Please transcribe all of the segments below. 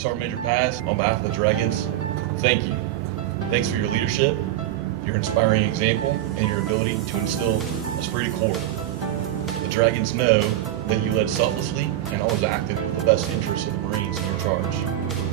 Sergeant Major Paz, on behalf of the Dragons, thank you. Thanks for your leadership, your inspiring example, and your ability to instill esprit de corps. The Dragons know that you led selflessly and always acted with the best interests of the Marines in your charge.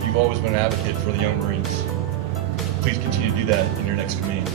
You've always been an advocate for the young Marines. Please continue to do that in your next command.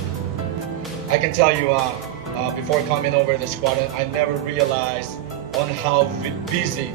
I can tell you, uh, uh, before coming over the squadron, I never realized on how busy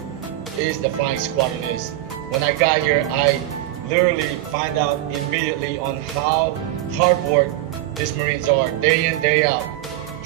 is the flying squadron is. When I got here, I literally find out immediately on how hard work these Marines are, day in, day out.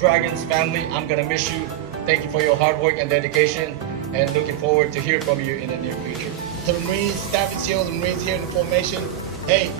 Dragons family, I'm gonna miss you. Thank you for your hard work and dedication, and looking forward to hear from you in the near future. To the Marines, Staff NCOs, the Marines here in the formation, hey,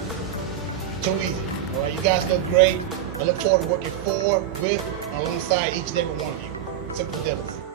too easy. All right, you guys look great. I look forward to working for, with, alongside each and every one of you. Simple diddles.